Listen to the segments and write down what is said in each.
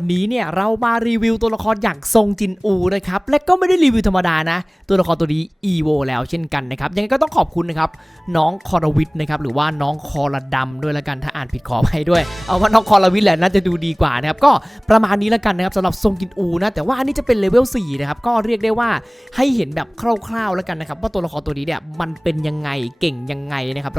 วันนี้เนี่ยเรามารีวิวตัวละครอย่างทรงจินอูนะครับและก็ไม่ได้รีวิวธรรมดานะ ตัวละครตัวนี้ EVO แล้วเช่นกันนะครับยังไงก็ต้องขอบคุณนะครับน้องคอรวิทนะครับหรือว่าน้องคอระดำด้วยละกันถ้าอ่านผิดขอไปด้วยเอาว่าน้องคอรวิทแหละน่าจะดูดีกว่านะครับก็ประมาณนี้ละกันนะครับสำหรับทรงจินอูนะแต่ว่าอันนี้จะเป็นเลเวล4นะครับก็เรียกได้ว่าให้เห็นแบบคร่าวๆแล้วกันนะครับว่าตัวละครตัวนี้เนี่ยมันเป็นยังไงเก่งยังไงนะครับแ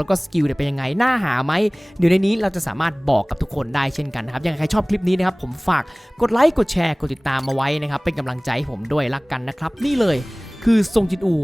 ล้วก็สกิลเนี่ยเป็นยังไงน่าหาไหมเดี๋ยวในนี้เราจะสามารถบอกกับทุกคนได้เช่นกันนะครับยังไงใครชอบคลิปนี้นะครับผมฝากกดไลค์กดแชร์กดติดตามมาไว้นะครับ เป็นกำลังใจให้ผมด้วยละกันนะครับ นี่เลยคือทรงจินอู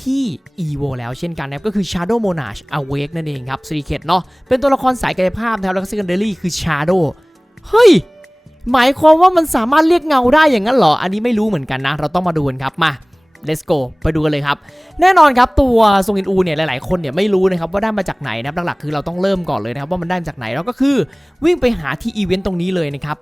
ที่ EVO แล้วเช่นกันนะครับ ก็คือ Shadow Monarch Awake นั่นเองครับ s ีเค t เนาะเป็นตัวละครสายกายภาพนะครับ แล้วก็ Secondary คือ Shadow เฮ้ย หมายความว่ามันสามารถเรียกเงาได้อย่างนั้นเหรอ อันนี้ไม่รู้เหมือนกันนะ เราต้องมาดูกันครับมา let's go ไปดูกันเลยครับ แน่นอนครับตัวทรงอินอูเนี่ยหลายๆคนเนี่ยไม่รู้นะครับว่าได้มาจากไหนนะครับหลักๆคือเราต้องเริ่มก่อนเลยนะครับว่ามันได้มาจากไหนแล้วก็คือวิ่งไปหาที่อีเวนต์ตรงนี้เลยนะครับ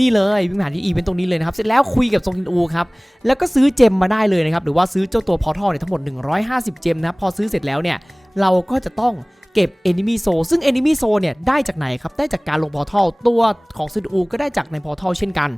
นี่เลยวิ่งผ่านที่อีเวนต์ตรงนี้เลยนะครับเสร็จแล้วคุยกับซงจินอูครับแล้วก็ซื้อเจมมาได้เลยนะครับหรือว่าซื้อเจ้าตัวพอร์ทัลเนี่ยทั้งหมด 150 เจมนะครับพอซื้อเสร็จแล้วเนี่ยเราก็จะต้องเก็บ Enemy Soul ซึ่ง Enemy Soul เนี่ยได้จากไหนครับ ได้จากการลงพอร์ทัลตัวของซินอูก็ได้จากในพอร์ทัลเช่นกัน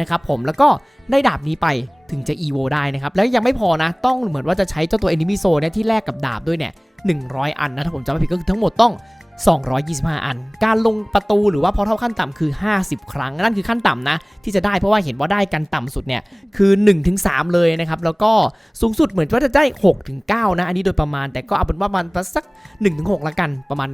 นะครับผมแล้วก็ได้ดาบนี้ไปถึงจะ EVO ได้นะครับ แล้วยังไม่พอนะ ต้องเหมือนว่าจะใช้เจ้าตัว Enemy Soul เนี่ยที่แลกกับดาบด้วยเนี่ย100 อันนะ ถ้าผมจำไม่ผิดก็คือทั้งหมดต้อง 225 อัน การลงประตูหรือว่าพอเท่าขั้นต่ำคือ 50 ครั้ง นั่นคือขั้นต่ำนะ ที่จะได้เพราะว่าเห็นว่าได้กันต่ำสุดเนี่ยคือ 1-3 เลยนะครับ แล้วก็สูงสุดเหมือนว่าจะได้ 6-9 นะ อันนี้โดยประมาณ แต่ก็เอาเป็นว่ามันสัก 1-6 ละกันประมาณ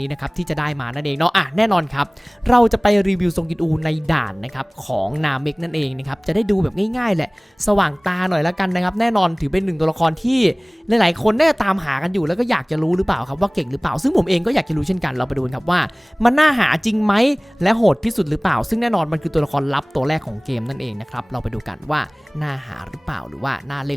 นี้นะครับที่จะได้มานั่นเองเนาะอะแน่นอนครับ เราจะไปรีวิวทรงกินอูในด่านนะครับของนาเมกนั่นเองนะครับจะได้ดูแบบง่ายๆแหละสว่างตาหน่อยละกันนะครับแน่นอนถือเป็นหนึ่งตัวละครที่หลายๆคนน่าจะตามหากันอยู่แล้วก็อยากจะรู้หรือเปล่าครับว่าเก่งหรือเปล่า ซึ่งผมเองก็อยากจะรู้เช่นกันเราไปดูครับว่า มันน่าหาจริงไหมและโหดที่สุดหรือเปล่า ซึ่งแน่นอนมันคือตัวละครลับตัวแรกของเกมนั่นเองนะครับเราไปดูกันว่าน่าหาหรือเปล่าหรือว่าน่าเล่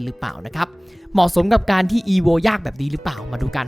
นหรือเปล่านะครับเหมาะสมกับการที่ EVO ยากแบบนี้หรือเปล่ามาดูกัน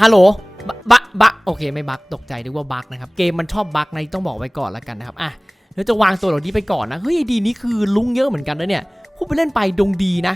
ฮัลโหลบะบะบะโอเคไม่บักตกใจนึกว่าบักนะครับเกมมันชอบบักนะต้องบอกไว้ก่อนแล้วกันนะครับอะเดี๋ยวจะวางตัวเหล่านี้ไปก่อนนะเฮ้ยดีนี้คือลุ้งเยอะเหมือนกันนะเนี่ยพูดไปเล่นไปดงดีนะ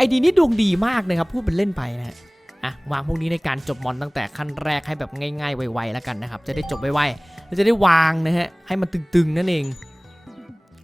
ไอดีนี้ดวงดีมากนะครับพูดเป็นเล่นไปนะฮะอะวางพวกนี้ในการจบมอนตั้งแต่ขั้นแรกให้แบบง่ายๆไวๆแล้วกันนะครับ จะได้จบไวๆแล้วจะได้วางนะฮะให้มันตึงๆนั่นเอง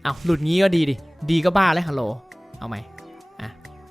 เอาหลุดงี้ก็ดีดิดีก็บ้าเลยฮัลโหลเอาไหมอะ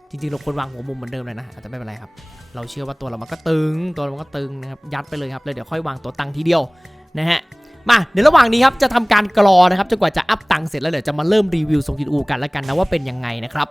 จริงๆเราควรวางหัวมุมเหมือนเดิมเลยนะแต่ไม่เป็นไรครับ เราเชื่อว่าตัวเรามันก็ตึง ตัวเรามันก็ตึงนะครับยัดไปเลยครับเลยเดี๋ยวค่อยวางตัวตังทีเดียวนะฮะมาเดี๋ยวระหว่างนี้ครับจะทำการกรอนะครับจนกว่าจะอัพตังค์เสร็จแล้วเดี๋ยวจะมาเริ่มรีวิวทรงกินอูกันแล้วกันนะว่าเป็นยังไงนะครับ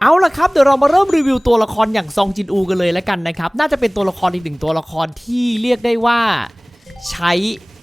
เอาละครับเดี๋ยวเรามาเริ่มรีวิวตัวละครอย่างซองจินอูกันเลยแล้วกันนะครับ น่าจะเป็นตัวละครอีกหนึ่งตัวละครที่เรียกได้ว่าใช้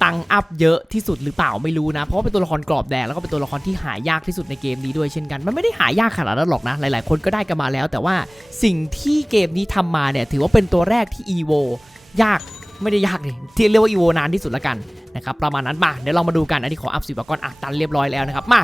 ตังอัพเยอะที่สุดหรือเปล่าไม่รู้นะ เพราะเป็นตัวละครกรอบแดงแล้วก็เป็นตัวละครที่หายากที่สุดในเกมนี้ด้วยเช่นกัน มันไม่ได้หายากขนาดนั้นหรอกนะ หลาย ๆ คนก็ได้กันมาแล้ว แต่ว่าสิ่งที่เกมนี้ทำมาเนี่ยถือว่าเป็นตัวแรกที่ EVO ยาก ไม่ได้ยากเลยที่เรียกว่า EVO นานที่สุดละกันนะครับประมาณนั้นมาเดี๋ยวเรามาดูกันอันนี้ขออัพสิบก่อนอะตันเรียบร้อยแล้วนะครับมา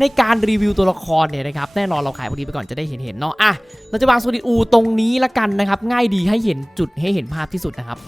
ในการรีวิวตัวละครเนี่ยนะครับแน่นอนเราขายพวกนี้ไปก่อนจะได้เห็นเห็นเนาะอะเราจะวางโซนิอูตรงนี้ละกันนะครับง่ายดีให้เห็นจุดให้เห็นภาพที่สุดนะครับ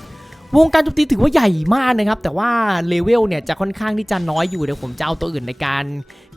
วงการโจมตีถือว่าใหญ่มากนะครับ แต่ว่าเลเวลเนี่ยจะค่อนข้างที่จะน้อยอยู่เดี๋ยวผมจะเอาตัวอื่นในการ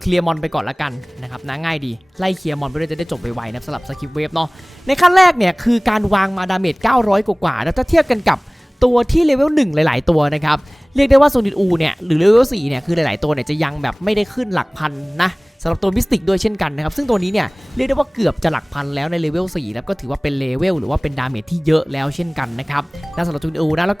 เคลียร์มอนไปก่อนละกันนะครับนะง่ายดีไล่เคลียร์มอนไปด้วยจะได้จบไวนะครับสำหรับสกิปเวฟเนาะในขั้นแรกเนี่ยคือการวางมาดาเมจ900 กว่าๆแล้วถ้าเทียบกันกับ ตัวที่เลเวล1หลาย ๆ ตัวนะครับ เรียกได้ว่าโซนิอูเนี่ยหรือเลเวล4เนี่ยคือหลาย ๆ ตัวเนี่ยจะยังแบบไม่ได้ขึ้นหลักพันนะสำหรับตัวมิสติกด้วยเช่นกันนะครับ ซึ่งตัวนี้เนี่ยเรียกได้ว่าเกือบจะหลักพันแล้วในเลเวล4แล้วก็ถือว่าเป็นเลเวลหรือว่าเป็นดาเมจที่เยอะแล้วเช่นกันนะครับนะสำหรับโซนิอูนะแล้ว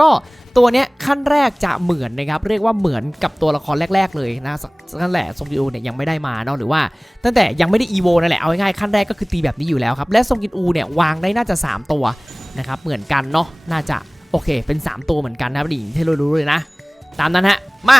ก็ตัวเนี้ยขั้นแรกจะเหมือนนะครับเรียกว่าเหมือนกับตัวละครแรก ๆ เลยนะนั่นแหละโซนิอูเนี่ยยังไม่ได้มาเนาะหรือว่า ตั้งแต่ยังไม่ได้อีโวนั่นแหละเอาง่ายๆขั้นแรกก็คือตีแบบนี้อยู่แล้วครับและซงกินอูเนี่ยวางได้น่าจะ 3 ตัวนะครับเหมือนกันเนาะน่าจะ โอเค เป็น 3 ตัวเหมือนกันนะครับนี่ที่เรารู้เลยนะ ตามนั้นฮะ มา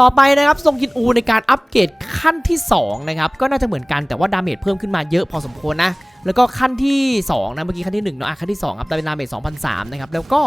ต่อไปนะครับทรงกินอูในการอัปเกรดขั้นที่2นะครับก็น่าจะเหมือนกันแต่ว่าดาเมจเพิ่มขึ้นมาเยอะพอสมควรนะแล้วก็ขั้นที่2นะเมื่อกี้ขั้นที่1เนาะอะขั้นที่2ครับเป็นดาเมจ2,003นะครับแล้วก็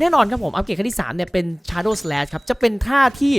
แน่นอนครับผมอัปเกรดขั้นที่3เนี่ยเป็น Shadow Slash ครับจะเป็นท่าที่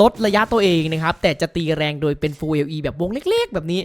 ลดระยะตัวเองนะครับแต่จะตีแรงโดยเป็น Full LE แบบวงเล็กๆ แบบนี้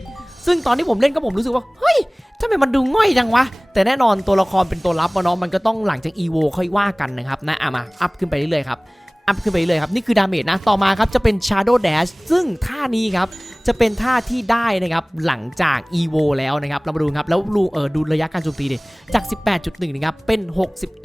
ซึ่งตอนที่ผมเล่นก็ผมรู้สึกว่าเฮ้ย ทำไมมันดูง่อยจังวะ แต่แน่นอนตัวละครเป็นตัวรับอะเนาะมันก็ต้องหลังจาก EVO ค่อยว่ากันนะครับนะอะมาอัพขึ้นไปเรื่อยๆครับอัพขึ้นไปเรื่อยครับ นี่คือดาเมจนะ ต่อมาครับ จะเป็น Shadow Dash ซึ่งท่านี้ครับ จะเป็นท่าที่ได้นะครับ หลังจาก EVO แล้วนะครับ เรามาดูครับ แล้วดูเออดูระยะการโจมตีดิจาก 18.1 นะครับ เป็น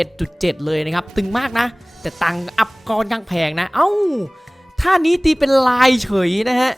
61.7 เลยนะครับ ตึงมากนะ แต่ตังอัพก้อนข้างแพงนะ เอ้า ท่านี้ตีเป็นลายเฉยนะฮะ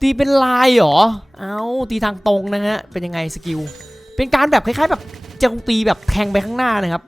ตีเป็นลายเหรอ เอ้าตีทางตรงนะฮะ เป็นยังไงสกิล เป็นการแบบคล้ายๆแบบจะตีแบบแทงไปข้างหน้านะครับ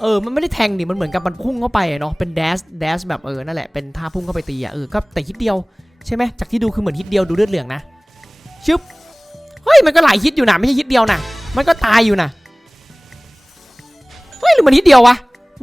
เออ มันไม่ได้แทงดิมันเหมือนกับมันพุ่งเข้าไปอะเนาะ เป็นแดชแดชแบบเออ นั่นแหละ เป็นท่าพุ่งเข้าไปตีอะ เออ ก็แต่ฮิตเดียวใช่ไหมจากที่ดูคือเหมือนฮิตเดียวดูเลือดเหลืองนะ ชึบ เฮ้ย มันก็หลายฮิตอยู่นะไม่ใช่ฮิตเดียวนะ มันก็ตายอยู่นะ เฮ้ย หรือมันฮิตเดียววะ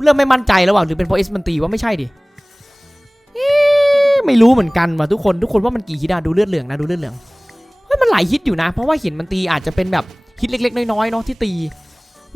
เริ่มไม่มั่นใจแล้วว่ะหรือเป็นเพราะเอสมันตีว่าไม่ใช่ดิเอ๊ะ ไม่รู้เหมือนกันว่ะทุกคนทุกคนว่ามันกี่ฮิตอะดูเลือดเหลืองนะดูเลือดเหลืองเฮ้ยมันหลายฮิตอยู่นะ เพราะว่าเห็นมันตีอาจจะเป็นแบบฮิตเล็ก ๆ น้อยๆเนาะที่ตี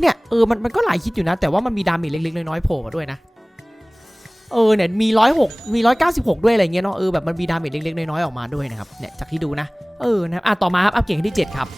เนี่ยเออมันมันก็หลายฮิตอยู่นะ แต่ว่ามันมีดาเมจเล็กๆน้อยๆโผล่มาด้วยนะเออเนี่ยมีร้อยหกมีร้อยเก้าสิบหกด้วยอะไรเงี้ยเนาะเออแบบมันมีดาเมจเล็กๆน้อยๆออกมาด้วยนะครับเนี่ยจากที่ดูนะเออนะครับอะต่อมาครับอัปเกรดที่เจ็ดครับ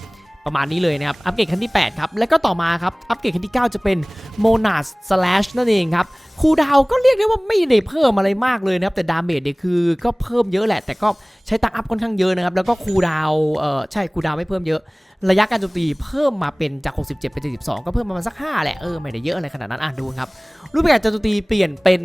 ประมาณนี้เลยนะครับ อัปเกรดขั้นที่แปดครับ แล้วก็ต่อมาครับ อัปเกรดขั้นที่เก้าจะเป็นโมนาสสแลชนั่นเองครับ คูดาวก็เรียกได้ว่าไม่ได้เพิ่มอะไรมากเลยนะครับ แต่ดาเมจเนี่ยคือก็เพิ่มเยอะแหละ แต่ก็ใช้ตังอัพค่อนข้างเยอะนะครับ แล้วก็คูดาวเออใช่ คูดาวไม่เพิ่มเยอะ ระยะการโจมตีเพิ่มมาเป็นจาก 67 เป็น 72 ก็เพิ่มประมาณสัก 5 แหละ เออ ไม่ได้เยอะอะไรขนาดนั้น อ่านดูครับ รูปแบบการโจมตีเปลี่ยนเป็น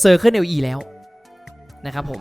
เซอร์เคิลเอลีแล้วนะครับผม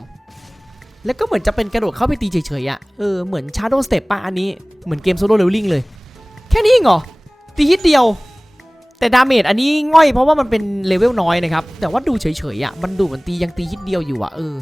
แล้วก็เหมือนจะเป็นกระโดดเข้าไปตีเฉยๆอะ เออ เหมือนชาร์โดสเตปปะอันนี้ เหมือนเกมโซโล่เลเวลลิ่งเลย แค่นี้เองเหรอ ตีฮิตเดียว แต่ดาเมจอันนี้ง่อยเพราะว่ามันเป็นเลเวลน้อยนะครับ แต่ว่าดูเฉยๆอะ มันดูเหมือนตียังตีฮิตเดียวอยู่อะ เออ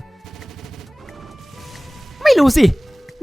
ไม่รู้สิ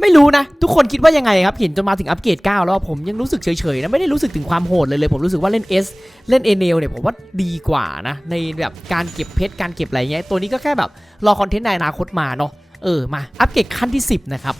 ไม่รู้นะ ทุกคนคิดว่ายังไงครับ เห็นจนมาถึงอัปเกรด9แล้วผมยังรู้สึกเฉยๆนะ ไม่ได้รู้สึกถึงความโหดเลยเลย ผมรู้สึกว่าเล่น S เล่นเอเนลเนี่ยผมว่าดีกว่านะ ในแบบการเก็บเพชร การเก็บอะไรเงี้ย ตัวนี้ก็แค่แบบรอคอนเทนต์ในอนาคตมาเนาะ เออมาอัปเกรดขั้นที่ 10 นะครับ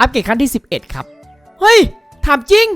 อัปเกรดขั้นที่ 11 ครับ เฮ้ย ถามจริง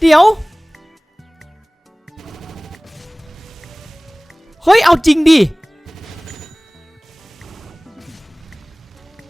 เดี๋ยว เฮ้ย เอาจริงดิ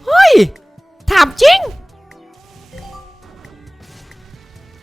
เฮ้ย ถามจริง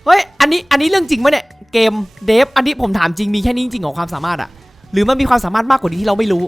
เฮ้ย อันนี้ อันนี้เรื่องจริงไหมเนี่ย เกมเดฟ อันนี้ผมถามจริง มีแค่นี้จริงๆเหรอความสามารถอะหรือมันมีความสามารถมากกว่านี้ที่เราไม่รู้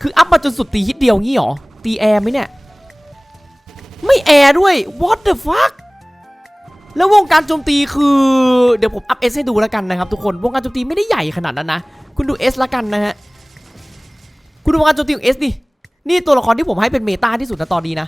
คืออัพมาจนสุดตีฮิตเดียวงี้หรอ ตีแอร์ไหมเนี่ย ไม่แอร์ด้วย what the fuck แล้ววงการโจมตีคือเดี๋ยวผมอัพ S ให้ดูแล้วกันนะครับทุกคน วงการโจมตีไม่ได้ใหญ่ขนาดนั้นนะ คุณดู S ละกันนะฮะ คุณดูวงการโจมตีของ S ดิ นี่ตัวละครที่ผมให้เป็นเมตาที่สุดนะตอนนี้นะ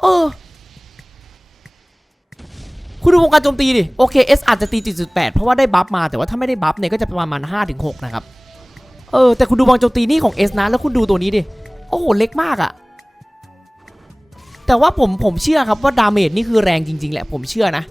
เออ คุณดูวงการโจมตีดิ โอเค S อสอาจจะตี7.8เพราะว่าได้บัฟมา แต่ว่าถ้าไม่ได้บัฟเนี่ยก็จะประมาณ5-6นะครับ เออแต่คุณดูวงการโจมตีนี่ของ S นะแล้วคุณดูตัวนี้ดิโอ้โหเล็กมากอะแต่ว่าผมผมเชื่อครับว่าดาเมจนี่คือแรงจริง ๆ แหละผมเชื่อนะ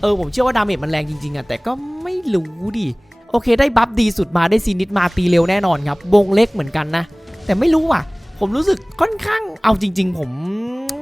เออผมเชื่อว่าดาเมจมันแรงจริงๆอะแต่ก็ไม่รู้ดิโอเค ได้บัฟดีสุดมาได้ซีนิดมาตีเร็วแน่นอนครับวงเล็กเหมือนกันนะ แต่ไม่รู้อะ ผมรู้สึกค่อนข้างเอาจริง ๆ ผม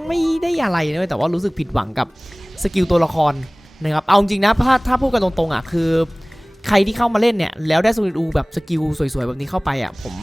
ไม่ได้อะไรนะแต่ว่ารู้สึกผิดหวังกับสกิลตัวละครนะครับเอาจริงนะถ้าถ้าพูดกันตรงๆอะคือ ใครที่เข้ามาเล่นเนี่ยแล้วได้สกิลอูแบบสกิลสวยๆ แบบนี้เข้าไปอะผม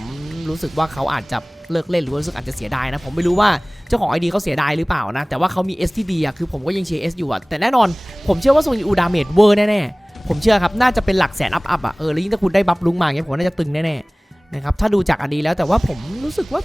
รู้สึกว่าเขาอาจจะเลิกเล่นหรือว่ารู้สึกอาจจะเสียดายนะ ผมไม่รู้ว่าเจ้าของไอดีเขาเสียดายหรือเปล่านะ แต่ว่าเขามี S ที่ดีอะคือผมก็ยังเชียร์ S อยู่อะแต่แน่นอนผมเชื่อว่าสกิลอูดาเมจเวอร์แน่ๆผมเชื่อครับน่าจะเป็นหลักแสนอัพอัพอะเออแล้วยิ่งถ้าคุณได้บัฟลุงมาเงี้ยผมน่าจะตึงแน่ๆนะครับถ้าดูจากอันนี้แล้วแต่ว่าผมรู้สึกว่า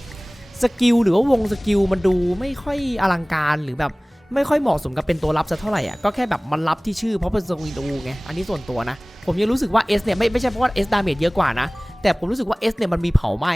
สกิลหรือว่าวงสกิลมันดูไม่ค่อยอลังการหรือแบบ ไม่ค่อยเหมาะสมกับเป็นตัวรับสักเท่าไหร่อะก็แค่แบบมันรับที่ชื่อเพราะเป็นสกิลอูไงอันนี้ส่วนตัวนะ ผมยังรู้สึกว่า S เนี่ยไม่ไม่ใช่เพราะว่า S ดาเมจเยอะกว่านะ แต่ผมรู้สึกว่า S เนี่ยมันมีเผาไหม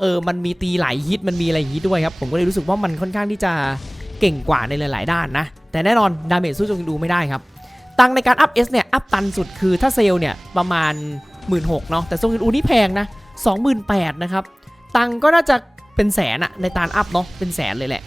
เออมันมีตีหลายฮิตมันมีอะไรอย่างนี้ด้วยครับผมก็เลยรู้สึกว่ามันค่อนข้างที่จะเก่งกว่าในหลาย ๆ ด้านนะ แต่แน่นอนดาเมจสู้จงดูไม่ได้ครับ ตังในการอัพ S เนี่ยอัพตันสุดคือถ้าเซลเนี่ยประมาณ 1 6ื่นเนาะแต่ทรงอูนี่แพงนะ28,000นะครับตังก็น่าจะเป็นแสนอะในตานอัพเนาะเป็นแสนเลยแหละ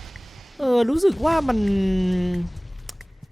เออรู้สึกว่ามัน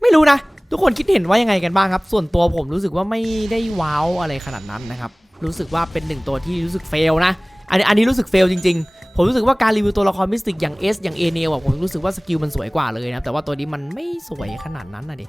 ไม่รู้นะ ทุกคนคิดเห็นว่ายังไงกันบ้างครับ ส่วนตัวผมรู้สึกว่าไม่ได้ว้าวอะไรขนาดนั้นนะครับ รู้สึกว่าเป็นหนึ่งตัวที่รู้สึกเฟลนะ อันนี้อันนี้รู้สึกเฟลจริง ๆ ผมรู้สึกว่าการรีวิวตัวละครมิสติกอย่าง S อย่างเอเนลอะผมรู้สึกว่าสกิลมันสวยกว่าเลยนะ แต่ว่าตัวนี้มันไม่สวยขนาดนั้นนะดิ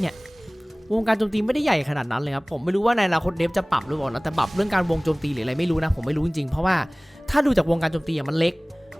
เนี่ยวงการโจมตีไม่ได้ใหญ่ขนาดนั้นเลยครับ ผมไม่รู้ว่าในอนาคตเดฟจะปรับหรือเปล่านะแต่ปรับเรื่องการวงโจมตีหรืออะไรไม่รู้นะ ผมไม่รู้จริงๆ เพราะว่าถ้าดูจากวงการโจมตีอะมันเล็ก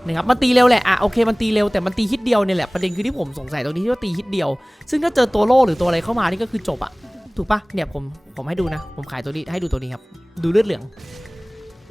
นะครับมันตีเร็วแหละอะโอเคมันตีเร็วแต่มันตีฮิตเดียวเนี่ยแหละประเด็นคือที่ผมสงสัยตรงนี้ที่ว่าตีฮิตเดียว ซึ่งถ้าเจอตัวโล่หรือตัวอะไรเข้ามานี่ก็คือจบอะถูกปะเนี่ยผมผมให้ดูนะ ผมขายตัวนี้ให้ดูตัวนี้ครับดูเลือดเหลือง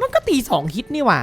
มันก็ตีสองฮิตนี่หว่า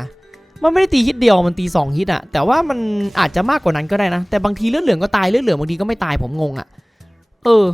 มันไม่ได้ตีฮิตเดียวมันตีสองฮิตอะแต่ว่ามันอาจจะมากกว่านั้นก็ได้นะ แต่บางทีเลือดเหลืองก็ตายเลือดเหลืองบางทีก็ไม่ตายผมงงอะเออ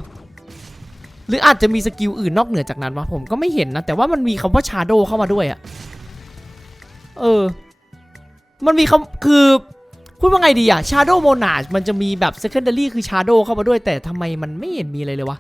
หรืออาจจะมีสกิลอื่นนอกเหนือจากนั้นวะผมก็ไม่เห็นนะแต่ว่ามันมีคำว่าชาโดเข้ามาด้วยอะเออ มันมีคำคือพูดว่าไงดีอะชาโดโมนามันจะมีแบบ secondary คือชาโดเข้ามาด้วย แต่ทำไมมันไม่เห็นมีอะไรเลยวะ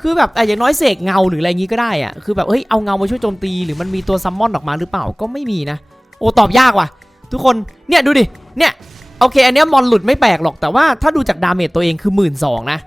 คือแบบอะอย่างน้อยเสกเงาหรืออะไรงงี้ก็ได้อะคือแบบเฮ้ยเอาเงามาช่วยโจมตีหรือมันมีตัวซัมมอนออกมาหรือเปล่าก็ไม่มีนะ โอ้ตอบยากว่ะ ทุกคนเนี่ยดูดิเนี่ยโอเค อันเนี้ยมอนหลุดไม่แปลกหรอกแต่ว่าถ้าดูจากดาเมจตัวเองคือหมื่นสองนะ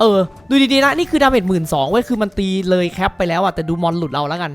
เออดูดีๆนะนี่คือดาเมจหมื่นสองเว้ยคือมันตีเลยแคปไปแล้วอะแต่ดูมอนหลุดเราแล้วกัน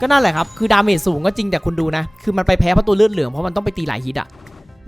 ก็นั่นแหละครับ คือดาเมจสูงก็จริงแต่คุณดูนะ คือมันไปแพ้เพราะตัวเลือดเหลืองเพราะมันต้องไปตีหลายฮิตอะ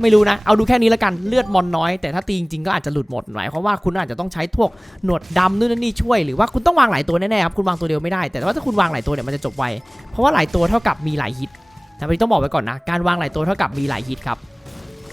ไม่รู้นะ เอาดูแค่นี้แล้วกัน เลือดมอนน้อย แต่ถ้าตีจริงๆก็อาจจะหลุดหมดหมายความว่าคุณอาจจะต้องใช้พวกหนวดดำนู่นนี่ช่วย หรือว่าคุณต้องวางหลายตัวแน่ๆครับ คุณวางตัวเดียวไม่ได้ แต่ว่าถ้าคุณวางหลายตัวเนี่ยมันจะจบไว เพราะว่าหลายตัวเท่ากับมีหลายฮิตแต่ไม่ต้องบอกไว้ก่อนนะ การวางหลายตัวเท่ากับมีหลายฮิตครับ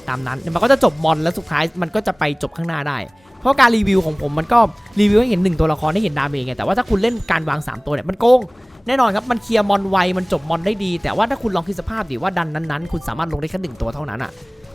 ตามนั้น มันก็จะจบมอนแล้วสุดท้ายมันก็จะไปจบข้างหน้าได้ เพราะการรีวิวของผมมันก็รีวิวให้เห็นหนึ่งตัวละครให้เห็นดาเมจไง แต่ว่าถ้าคุณเล่นการวาง 3 ตัวเนี่ยมันโกง แน่นอนครับมันเคลียร์มอนไวมันจบมอนได้ดี แต่ว่าถ้าคุณลองคิดสภาพดิว่าดันนั้นๆ คุณสามารถลงได้แค่หนึ่งตัวเท่านั้นอะ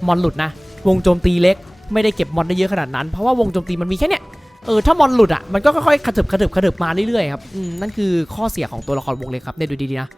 มอนหลุดนะ วงโจมตีเล็กไม่ได้เก็บมอนได้เยอะขนาดนั้น เพราะว่าวงโจมตีมันมีแค่เนี้ยเออถ้ามอนหลุดอะมันก็ค่อยๆขถึบขถึบขถึบมาเรื่อยๆครับนั่นคือข้อเสียของตัวละครวงเล็กครับเนี่ยดูดีๆนะ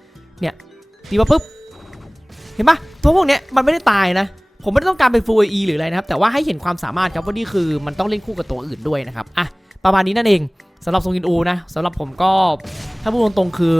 เนี่ยตีมาปุ๊บเห็นปะตัวพวกเนี้ยมันไม่ได้ตายนะ ผมไม่ได้ต้องการเป็น Full AE หรืออะไรนะครับแต่ว่าให้เห็นความสามารถครับว่านี่คือมันต้องเล่นคู่กับตัวอื่นด้วยนะครับอะประมาณนี้นั่นเอง สำหรับทรงอินอูนะสำหรับผมก็ถ้าพูดตรงๆคือ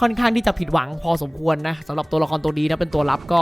ค่อนข้างที่จะผิดหวังพอสมควรนะสำหรับตัวละครตัวนี้นะเป็นตัวรับก็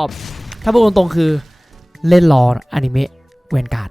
ถ้าพูดตรงๆคือเล่นรออนิเมะเวนการ์ด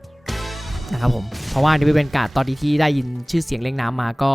นะครับผมเพราะว่าอนิเมะเวนการ์ดตอนนี้ที่ได้ยินชื่อเสียงเล่งน้ำมาก็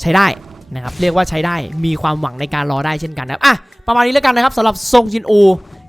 ใช้ได้นะครับเรียกว่าใช้ได้มีความหวังในการรอได้เช่นกันนะครับอะประมาณนี้แล้วกันนะครับสำหรับทรงจินอู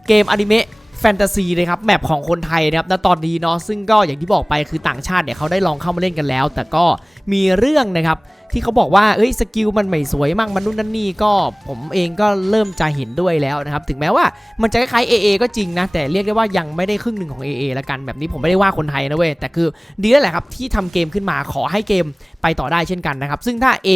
เกมอนิเมะ แฟนตาซีนะครับแมปของคนไทยนะครับณตอนนี้เนาะซึ่งก็อย่างที่บอกไปคือต่างชาติเนี่ยเขาได้ลองเข้ามาเล่นกันแล้ว แต่ก็มีเรื่องนะครับที่เขาบอกว่าเอ้ยสกิลมันไม่สวยมากมันนู่นนั่นนี่ก็ผมเองก็เริ่มจะเห็นด้วยแล้วนะครับถึงแม้ว่ามันจะคล้ายๆ AA ก็จริงนะ แต่เรียกได้ว่ายังไม่ได้ครึ่งหนึ่งของ AA ละกันแบบนี้ผมไม่ได้ว่าคนไทยนะเว้ยแต่คือดีแล้วแหละครับที่ทำเกมขึ้นมาขอให้เกมไปต่อได้เช่นกันนะครับซึ่งถ้า A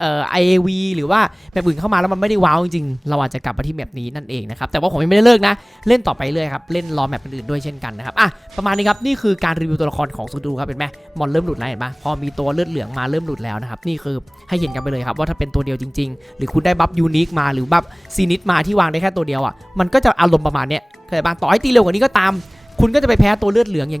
เอ่อ IAV หรือว่าแบบอื่นเข้ามาแล้วมันไม่ได้ว้าวจริงๆเราอาจจะกลับมาที่แบบนี้นั่นเองนะครับแต่ว่าผมยังไม่ได้เลิกนะเล่นต่อไปเรื่อยครับเล่นรอแมปอื่นด้วยเช่นกันนะครับอะประมาณนี้ครับนี่คือการรีวิวตัวละครของซูดูครับเป็นไหมมอนเริ่มหลุดแล้วเห็นปะพอมีตัวเลือดเหลืองมาเริ่มหลุดแล้วนะครับนี่คือให้เห็นกันไปเลยครับว่าถ้าเป็นตัวเดียวจริง ๆ หรือคุณได้บัฟยูนิคมาหรือบัฟซีนิตมาที่วางได้แค่ตัวเดียวอะมันก็จะอารมณ์ประมาณเนี้ยเข้าใจปะต่อให้ตีเร็วกว่านี้ก็ตาม คุณก็จะไปแพ้ตัวเลือดเหลืองอย่า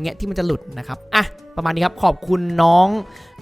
งเงี้ยที่มันจะหลุดนะครับอะประมาณนี้ครับขอบคุณน้อง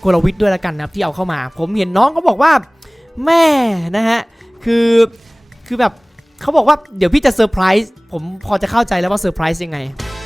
กลวิทย์ด้วยละกันนะครับที่เอาเข้ามา ผมเห็นน้องเขาบอกว่าแม่นะฮะคือคือแบบเขาบอกว่าเดี๋ยวพี่จะเซอร์ไพรส์ ผมพอจะเข้าใจแล้วว่าเซอร์ไพรส์ยังไง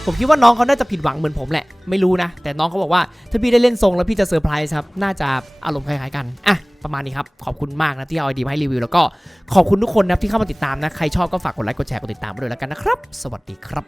ผมคิดว่าน้องเขาน่าจะผิดหวังเหมือนผมแหละ ไม่รู้นะ แต่น้องเขาบอกว่าถ้าพี่ได้เล่นทรงแล้วพี่จะเซอร์ไพรส์ครับ น่าจะอารมณ์คล้ายๆกัน อะ ประมาณนี้ครับ ขอบคุณมากนะที่เอาไอเดียมาให้รีวิว แล้วก็ขอบคุณทุกคนนะที่เข้ามาติดตามนะ ใครชอบก็ฝากกดไลค์ กดแชร์ กดติดตามไปด้วยแล้วกันนะครับ สวัสดีครับ